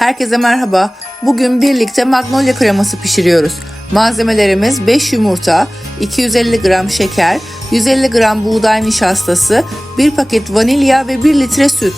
Herkese merhaba. Bugün birlikte magnolia kreması pişiriyoruz. Malzemelerimiz 5 yumurta, 250 gram şeker, 150 gram buğday nişastası, 1 paket vanilya ve 1 litre süt.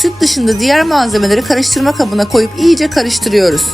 Süt dışında diğer malzemeleri karıştırma kabına koyup iyice karıştırıyoruz.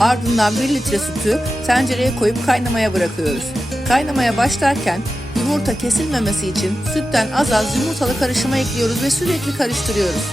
Ardından 1 litre sütü tencereye koyup kaynamaya bırakıyoruz. Kaynamaya başlarken yumurta kesilmemesi için sütten az az yumurtalı karışıma ekliyoruz ve sürekli karıştırıyoruz.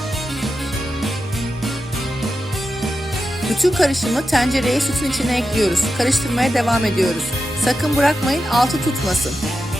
Bütün karışımı tencereye sütün içine ekliyoruz. Karıştırmaya devam ediyoruz. Sakın bırakmayın altı tutmasın.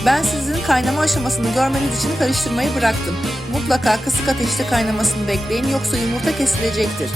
Ben sizin kaynama aşamasını görmeniz için karıştırmayı bıraktım. Mutlaka kısık ateşte kaynamasını bekleyin yoksa yumurta kesilecektir.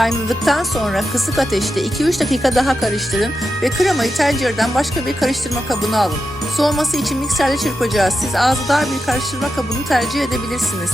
Kaynadıktan sonra kısık ateşte 2-3 dakika daha karıştırın ve kremayı tencereden başka bir karıştırma kabına alın. Soğuması için mikserle çırpacağız. Siz ağzı dar bir karıştırma kabını tercih edebilirsiniz.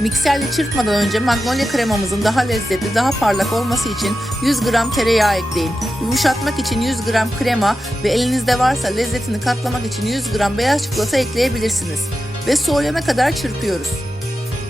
Mikserle çırpmadan önce magnolia kremamızın daha lezzetli, daha parlak olması için 100 gram tereyağı ekleyin. Yumuşatmak için 100 gram krema ve elinizde varsa lezzetini katlamak için 100 gram beyaz çikolata ekleyebilirsiniz. Ve soğuyana kadar çırpıyoruz.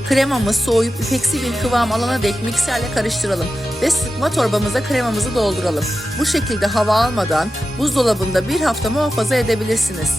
Kremamız soğuyup ipeksi bir kıvam alana dek mikserle karıştıralım ve sıkma torbamıza kremamızı dolduralım. Bu şekilde hava almadan buzdolabında bir hafta muhafaza edebilirsiniz.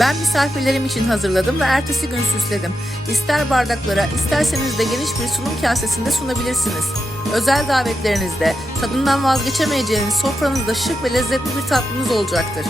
Ben misafirlerim için hazırladım ve ertesi gün süsledim. İster bardaklara, isterseniz de geniş bir sunum kasesinde sunabilirsiniz. Özel davetlerinizde tadından vazgeçemeyeceğiniz sofranızda şık ve lezzetli bir tatlınız olacaktır.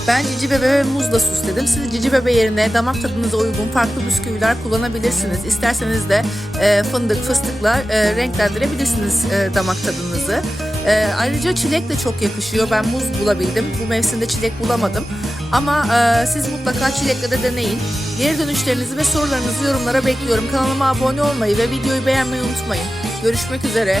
Ben cici bebe ve muzla süsledim. Siz cici bebe yerine damak tadınıza uygun farklı bisküviler kullanabilirsiniz. İsterseniz de e, fındık, fıstıkla e, renklendirebilirsiniz e, damak tadınızı. E, ayrıca çilek de çok yakışıyor. Ben muz bulabildim. Bu mevsimde çilek bulamadım. Ama e, siz mutlaka çilekle de deneyin. Geri dönüşlerinizi ve sorularınızı yorumlara bekliyorum. Kanalıma abone olmayı ve videoyu beğenmeyi unutmayın. Görüşmek üzere.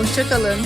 Hoşçakalın.